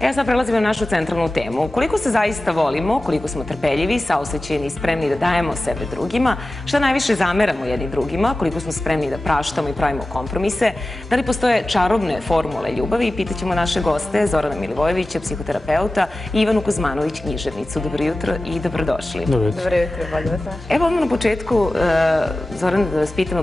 E, sad prelazimo na našu centralnu temu. Koliko se zaista volimo, koliko smo trpeljivi, saosećeni i spremni da dajemo sebe drugima, šta najviše zameramo jedni drugima, koliko smo spremni da praštamo i pravimo kompromise, da li postoje čarobne formule ljubavi, pitaćemo naše goste Zorana Milivojevića, psihoterapeuta i Ivanu Kuzmanović, književnicu. Dobro jutro i dobrodošli. Dobro jutro. Dobro jutro, bolje vas našli. Evo odmah na početku, e, Zoran, da vas pitamo,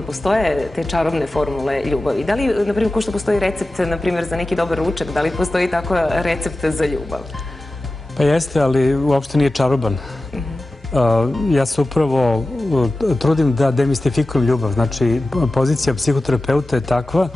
postoje te čarobne formule ljubavi? Da li, na primjer, ko što postoji recept, na primjer, za neki dobar ručak, da li postoji tako recept za ljubav? Pa jeste, ali uopšte nije čaroban. Uh, ja se upravo uh, trudim da demistifikujem ljubav. Znači, pozicija psihoterapeuta je takva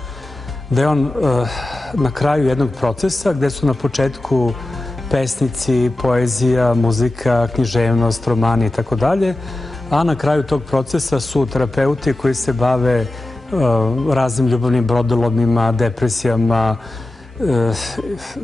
da je on uh, na kraju jednog procesa gde su na početku pesnici, poezija, muzika, književnost, romani i tako dalje, a na kraju tog procesa su terapeuti koji se bave raznim ljubavnim brodolomima, depresijama,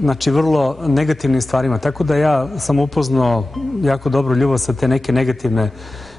znači vrlo negativnim stvarima. Tako da ja sam upoznao jako dobro ljubav sa te neke negativne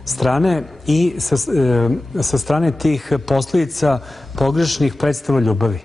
strane i sa, e, sa strane tih posljedica pogrešnih predstava ljubavi.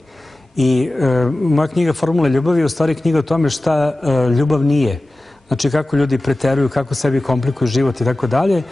I e, moja knjiga Formula ljubavi je u stvari knjiga o tome šta ljubav nije. Znači kako ljudi preteruju, kako sebi komplikuju život i tako dalje.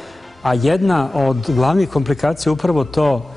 A jedna od glavnih komplikacija je upravo to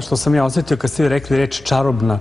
što sam ja osjetio kad ste rekli reč čarobna.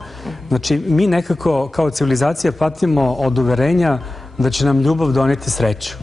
Znači, mi nekako kao civilizacija patimo od uverenja da će nam ljubav doneti sreću.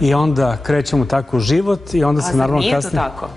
I onda krećemo tako u život i onda se naravno kasnije... A zar nije to tako?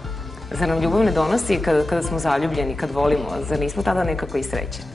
Zar nam ljubav ne donosi kada, kada smo zaljubljeni, kad volimo? Zar nismo tada nekako i srećeni?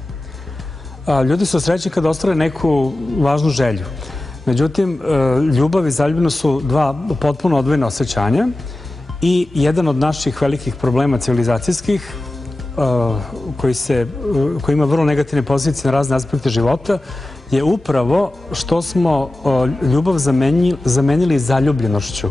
Ljudi su srećni kada ostvare neku važnu želju. Međutim, uh, ljubav i zaljubljenost su dva potpuno odvojena osjećanja i jedan od naših velikih problema civilizacijskih koji, se, koji ima vrlo negativne pozicije na razne aspekte života je upravo što smo ljubav zamenili, zamenili zaljubljenošću.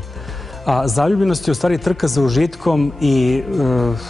A zaljubljenost je u stvari trka za užitkom i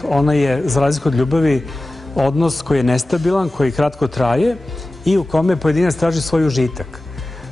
ona je, za razliku od ljubavi, odnos koji je nestabilan, koji kratko traje i u kome pojedinac traži svoj užitak.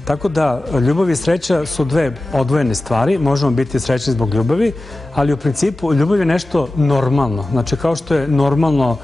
Tako da ljubav i sreća su dve odvojene stvari. Možemo biti srećni zbog ljubavi, ali u principu ljubav je nešto normalno. Znači kao što je normalno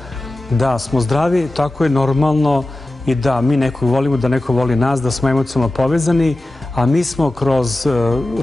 da smo zdravi, tako je normalno i da mi nekog volimo, da neko voli nas, da smo emocionalno povezani, a mi smo kroz uh,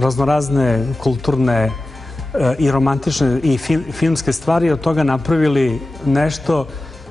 raznorazne kulturne uh, i romantične i fil filmske stvari od toga napravili nešto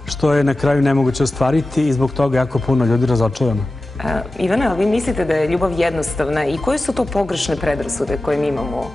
što je na kraju nemoguće ostvariti i zbog toga jako puno ljudi razočarano. Ivana, vi mislite da je ljubav jednostavna i koje su to pogrešne predrasude koje mi imamo,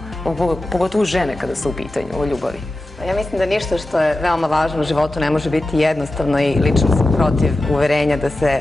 pogotovo žene kada su u pitanju o ljubavi? Pa ja mislim da ništa što je veoma važno u životu ne može biti jednostavno i lično sam protiv uverenja da se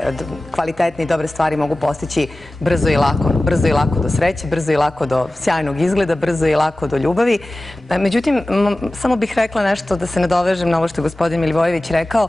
kvalitetne i dobre stvari mogu postići brzo i lako. Brzo i lako do sreće, brzo i lako do sjajnog izgleda, brzo i lako do ljubavi. E, međutim, samo bih rekla nešto da se nadovežem na ovo što je gospodin Milivojević rekao.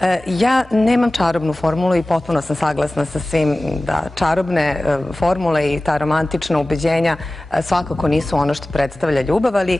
E, ja nemam čarobnu formulu i potpuno sam saglasna sa svim da čarobne e, formule i ta romantična ubeđenja svakako nisu ono što predstavlja ljubav, ali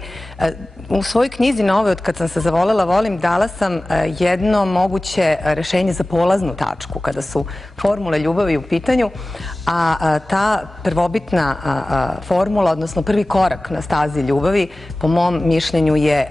u svojoj knjizi Nove od kad sam se zavolela volim dala sam jedno moguće rešenje za polaznu tačku kada su formule ljubavi u pitanju, a ta prvobitna formula, odnosno prvi korak na stazi ljubavi, po mom mišljenju je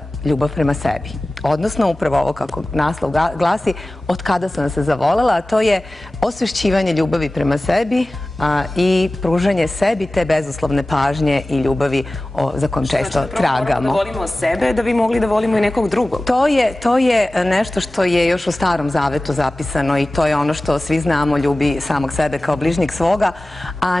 ljubav prema sebi. Odnosno, upravo ovo kako naslov glasi, od kada sam se zavolela, a to je osvešćivanje ljubavi prema sebi a, i pružanje sebi te bezuslovne pažnje i ljubavi o, za kojom često znači, tragamo. da volimo sebe da bi mogli da volimo i nekog drugog. To je, to je nešto što je još u starom zavetu zapisano i to je ono što svi znamo, ljubi samog sebe kao bližnjeg svoga, a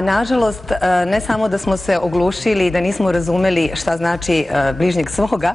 nažalost ne samo da smo se oglušili i da nismo razumeli šta znači bližnjeg svoga,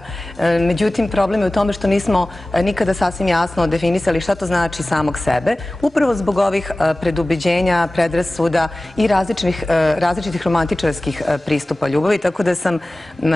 međutim problem je u tome što nismo nikada sasvim jasno definisali šta to znači samog sebe, upravo zbog ovih predubeđenja, predrasuda i različitih, različitih romantičarskih pristupa ljubavi, tako da sam,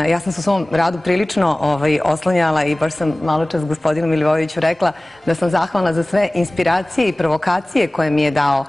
ja sam se u svom radu prilično ovaj, oslanjala i baš sam malo čas gospodinu Milivojeviću rekla da sam zahvalna za sve inspiracije i provokacije koje mi je dao,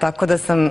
tako da sam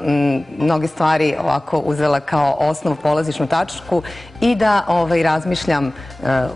mnoge stvari ovako uzela kao osnov, polazičnu tačku i da ovaj, razmišljam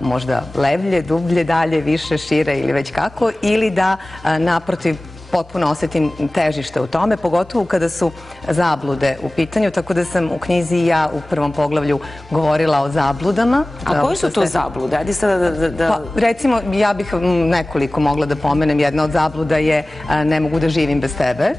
možda levlje, dublje, dalje, više, šire ili već kako, ili da naprotiv potpuno osetim težište u tome, pogotovo kada su zablude u pitanju, tako da sam u knjizi i ja u prvom poglavlju govorila o zabludama. A koje su to zablude? Ajde sada da... da, da... Pa, recimo, ja bih nekoliko mogla da pomenem. Jedna od zabluda je ne mogu da živim bez tebe.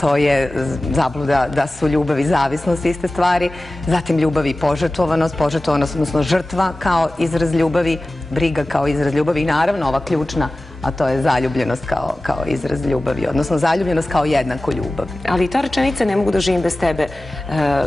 To je zabluda da su ljubav i zavisnost iste stvari. Zatim ljubav i požrtvovanost, požrtvovanost, odnosno žrtva kao izraz ljubavi, briga kao izraz ljubavi i naravno ova ključna a to je zaljubljenost kao, kao izraz ljubavi, odnosno zaljubljenost kao jednako ljubav. Ali ta rečenica ne mogu da živim bez tebe, e,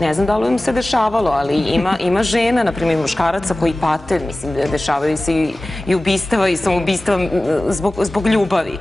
ne znam da li im se dešavalo, ali ima, ima žena, na primjer muškaraca koji pate, mislim, dešavaju se i, i ubistava i samoubistava zbog, zbog ljubavi.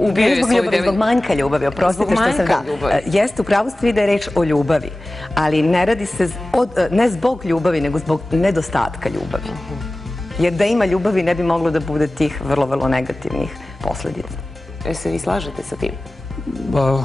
Ubijaju ne zbog ljubavi, zbog manjka ljubavi, oprostite zbog što sam da. Ljubavi. Jeste, upravo ste vi da je reč o ljubavi, ali ne radi se od, ne zbog ljubavi, nego zbog nedostatka ljubavi. Jer da ima ljubavi ne bi moglo da bude tih vrlo, vrlo negativnih posledica. E se vi slažete sa tim? Ba,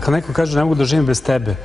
kad neko kaže ne mogu da živim bez tebe,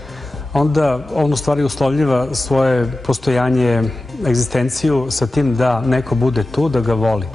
onda on u stvari uslovljiva svoje postojanje, egzistenciju sa tim da neko bude tu, da ga voli.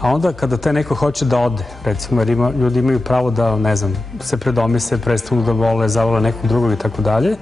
A onda kada taj neko hoće da ode, recimo, jer ima, ljudi imaju pravo da, ne znam, se predomise, prestanu da vole, zavole nekog drugog i tako dalje,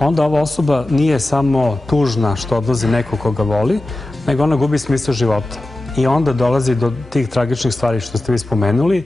onda ova osoba nije samo tužna što odlazi neko koga voli, nego ona gubi smisla života. I onda dolazi do tih tragičnih stvari što ste vi spomenuli,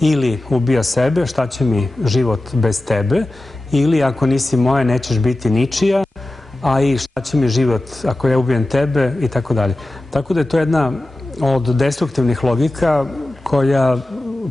ili ubija sebe, šta će mi život bez tebe, ili ako nisi moja, nećeš biti ničija, a i šta će mi život ako ja ubijem tebe i tako dalje. Tako da je to jedna od destruktivnih logika koja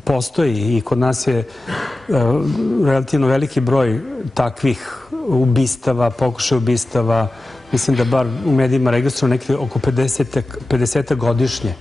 postoji i kod nas je uh, relativno veliki broj takvih ubistava, pokušaja ubistava, mislim da bar u medijima registruju neke oko 50, 50 godišnje.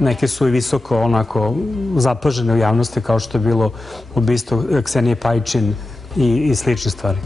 Neke su i visoko onako zapažene u javnosti kao što je bilo ubistvo Ksenije Pajčin i, i slične stvari.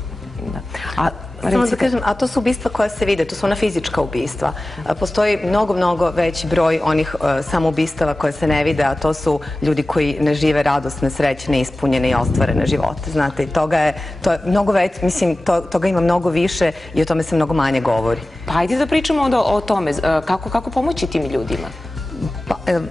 Da. A Samo da kažem, a to su ubistva koja se vide, to su ona fizička ubistva. Postoji mnogo, mnogo veći broj onih uh, samoubistava koje se ne vide, a to su ljudi koji ne žive radosne, srećne, ispunjene i ostvarene živote. Znate, toga je, to je mnogo već, mislim, to, toga ima mnogo više i o tome se mnogo manje govori. Pa ajde da pričamo onda o tome, kako, kako pomoći tim ljudima?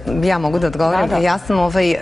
Pa, ja mogu da odgovorim. Da, da. Ja sam ovaj,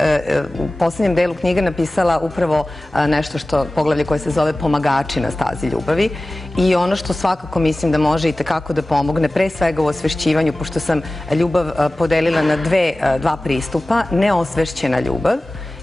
u poslednjem delu knjige napisala upravo nešto što, poglavlje koje se zove Pomagači na stazi ljubavi i ono što svakako mislim da može i tekako da pomogne, pre svega u osvešćivanju, pošto sam ljubav podelila na dve, dva pristupa, neosvešćena ljubav,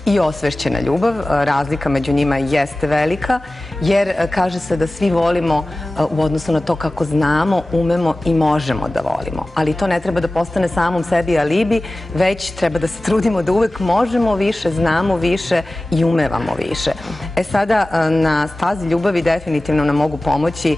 i osvešćena ljubav. Razlika među njima jeste velika, jer kaže se da svi volimo u odnosu na to kako znamo, umemo i možemo da volimo. Ali to ne treba da postane samom sebi alibi, već treba da se trudimo da uvek možemo više, znamo više i umevamo više. E sada, na stazi ljubavi definitivno nam mogu pomoći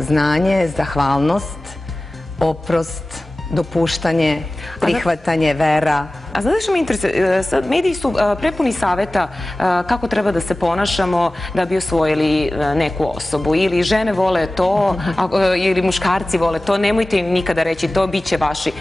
znanje, zahvalnost, oprost, dopuštanje, prihvatanje, vera. A znate što mi interesuje? Sad, mediji su prepuni saveta kako treba da se ponašamo da bi osvojili neku osobu. Ili žene vole to, ili muškarci vole to. Nemojte im nikada reći to, bit će vaši.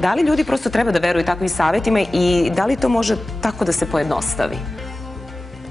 Da li ljudi prosto treba da veruju takvim savetima i da li to može tako da se pojednostavi?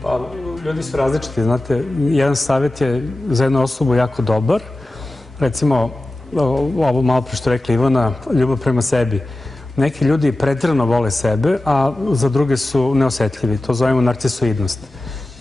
Pa, ljudi su različiti. Znate, jedan savet je za jednu osobu jako dobar. Recimo, ovo malo pre što rekla Ivana, ljubav prema sebi. Neki ljudi pretrano vole sebe, a za druge su neosetljivi. To zovemo narcisoidnost.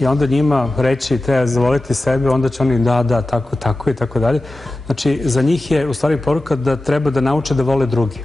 I onda njima reći treba zavoliti sebe, onda će oni da, da, tako, tako i tako dalje. Znači, za njih je u stvari poruka da treba da nauče da vole drugi.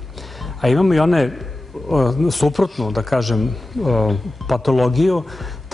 A imamo i one suprotnu, da kažem, patologiju,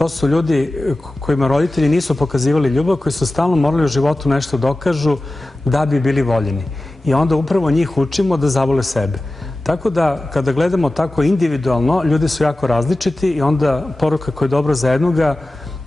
to su ljudi kojima roditelji nisu pokazivali ljubav, koji su stalno morali u životu nešto dokažu da bi bili voljeni. I onda upravo njih učimo da zavole sebe. Tako da, kada gledamo tako individualno, ljudi su jako različiti i onda poruka koja je dobra za jednoga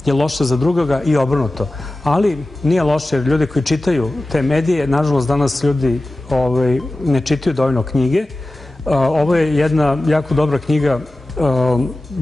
je loša za drugoga i obrnuto. Ali nije loše jer ljudi koji čitaju te medije, nažalost danas ljudi ovaj, ne čitaju dovoljno knjige, Ovo je jedna jako dobra knjiga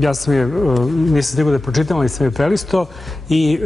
ja sam je, nisam stigao da je pročitam, ali sam je prelisto i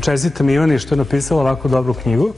čestitam Ivani što je napisala ovako dobru knjigu.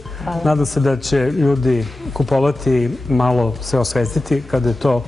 Nadam se da će ljudi kupovati, malo se osvestiti kada je to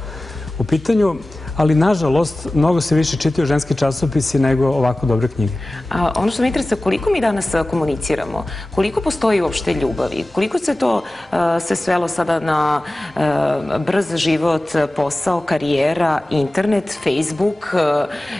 u pitanju. Ali nažalost mnogo se više čitaju ženski časopisi nego ovako dobre knjige. A, ono što me interesuje, koliko mi danas komuniciramo? Koliko postoji uopšte ljubavi? Koliko se to a, se svelo sada na a, brz život, posao, karijera, internet, Facebook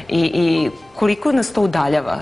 i, i koliko nas to udaljava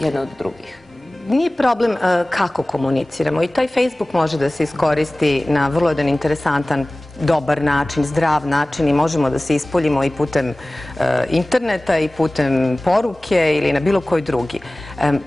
jedno od drugih? Nije problem uh, kako komuniciramo i taj Facebook može da se iskoristi na vrlo jedan interesantan dobar način, zdrav način i možemo da se ispoljimo i putem uh, interneta i putem poruke ili na bilo koji drugi. Um,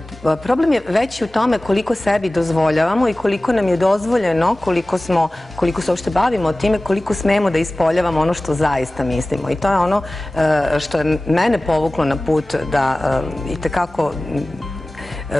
problem je veći u tome koliko sebi dozvoljavamo i koliko nam je dozvoljeno, koliko, smo, koliko se uopšte bavimo time, koliko smemo da ispoljavamo ono što zaista mislimo. I to je ono uh, što je mene povuklo na put da i tekako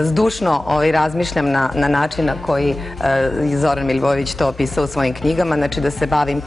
zdušno ovaj, razmišljam na, na način na koji uh, Zoran Milivojević to opisao u svojim knjigama, znači da se bavim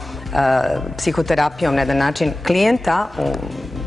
psihoterapijom na jedan način klijenta u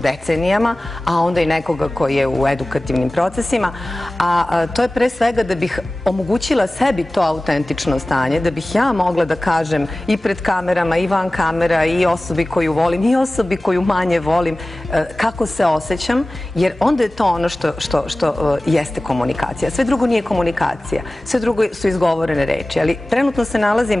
decenijama, a onda i nekoga koji je u edukativnim procesima. A, to je pre svega da bih omogućila sebi to autentično stanje, da bih ja mogla da kažem i pred kamerama, i van kamera, i osobi koju volim, i osobi koju manje volim, e, kako se osjećam, jer onda je to ono što, što, što e, jeste komunikacija. Sve drugo nije komunikacija, sve drugo su izgovorene reči, ali trenutno se nalazim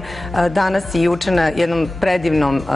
e, danas i juče na jednom predivnom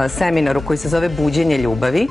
seminaru koji se zove Buđenje ljubavi,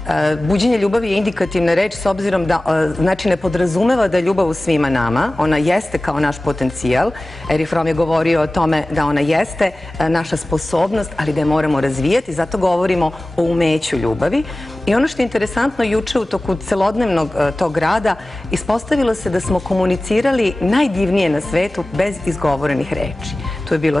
E, buđenje ljubavi je indikativna reč s obzirom da e, znači ne podrazumeva da je ljubav u svima nama. Ona jeste kao naš potencijal. Erich Fromm je govorio o tome da ona jeste e, naša sposobnost, ali da je moramo razvijati. Zato govorimo o umeću ljubavi. I ono što je interesantno, juče u toku celodnevnog tog rada ispostavilo se da smo komunicirali najdivnije na svetu bez izgovorenih reči. Tu je bilo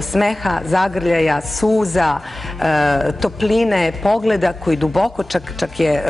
smeha, zagrljaja, suza, e, topline, pogleda koji duboko, čak, čak je e,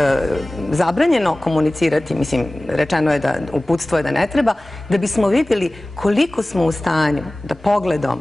zabranjeno komunicirati, mislim, rečeno je da uputstvo je da ne treba, da bismo vidjeli koliko smo u stanju da pogledom,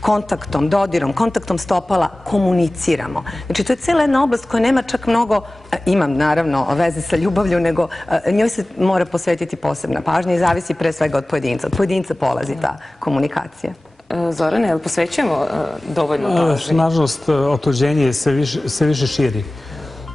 kontaktom, dodirom, kontaktom stopala komuniciramo. Znači, to je cijela jedna oblast koja nema čak mnogo, e, imam naravno veze sa ljubavlju, nego njoj se mora posvetiti posebna pažnja i zavisi pre svega od pojedinca. Od pojedinca polazi ta komunikacija. E, Zorane, jel posvećujemo e, dovoljno e, pažnje? Nažalost, otuđenje se više, se više širi.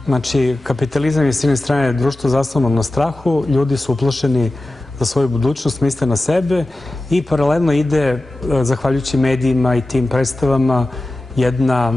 Znači, kapitalizam je s jedne strane društvo zasnovano na strahu, ljudi su uplašeni za svoju budućnost, misle na sebe i paralelno ide, zahvaljujući medijima i tim predstavama, jedna,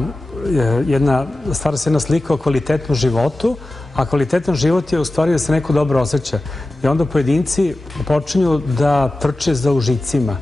jedna, stvara se jedna slika o kvalitetnom životu, a kvalitetan život je u stvari da se neko dobro osjeća. I onda pojedinci počinju da trče za užicima.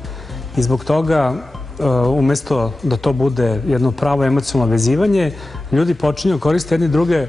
I zbog toga, umesto da to bude jedno pravo emocionalno vezivanje, ljudi počinju koristiti jedni druge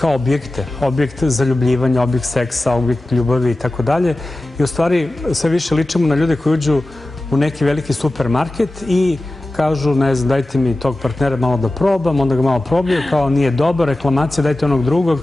kao objekte, objekt zaljubljivanja, objekt seksa, objekt ljubavi i tako dalje. I u stvari sve više ličimo na ljude koji uđu u neki veliki supermarket i kažu, ne znam, dajte mi tog partnera malo da probam, onda ga malo probiju, kao nije dobar, reklamacija, dajte onog drugog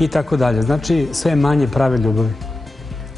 i tako dalje. Znači, sve je manje prave ljubavi.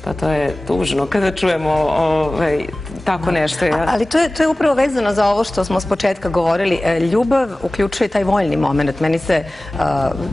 Pa to je tužno kada čujemo ovaj, tako nešto. Ja. Ali to je, to je upravo vezano za ovo što smo s početka govorili. E, ljubav uključuje taj voljni moment. Meni se uh,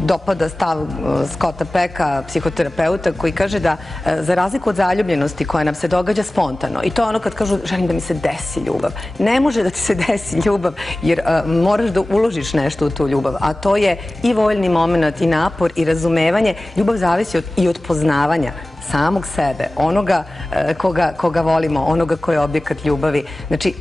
dopada stav uh, Scotta Peka, psihoterapeuta, koji kaže da uh, za razliku od zaljubljenosti koja nam se događa spontano, i to je ono kad kažu želim da mi se desi ljubav. Ne može da ti se desi ljubav jer moraš da uložiš nešto u tu ljubav, a to je i voljni moment, i napor, i razumevanje. Ljubav zavisi od, i od poznavanja samog sebe, onoga e, koga, koga volimo, onoga koji je objekat ljubavi. Znači,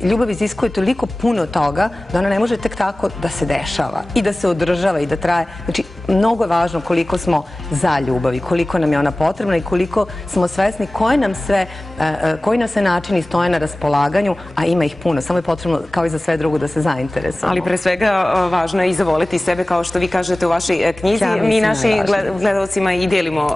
ljubav iziskuje toliko puno toga da ona ne može tek tako da se dešava i da se održava i da traje. Znači, mnogo je važno koliko smo za ljubav i koliko nam je ona potrebna i koliko smo svesni koje nam sve, e, e, koji nam se načini stoje na raspolaganju, a ima ih puno. Samo je potrebno, kao i za sve drugo, da se zainteresujemo. Ali pre svega važno je i zavoliti sebe, kao što vi kažete u vašoj knjizi. Ja, Mi naši gledalcima i delimo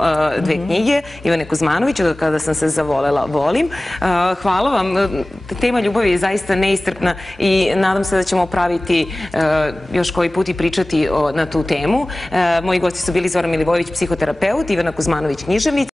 dve mm -hmm. knjige. Ivane Kuzmanović, kada sam se zavolela, volim. Hvala vam. Tema ljubavi je zaista neistrpna i nadam se da ćemo praviti još koji put i pričati na tu temu. Moji gosti su bili Zoran Milivojević, psihoterapeut, Ivana Kuzmanović, književnica,